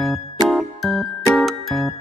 Música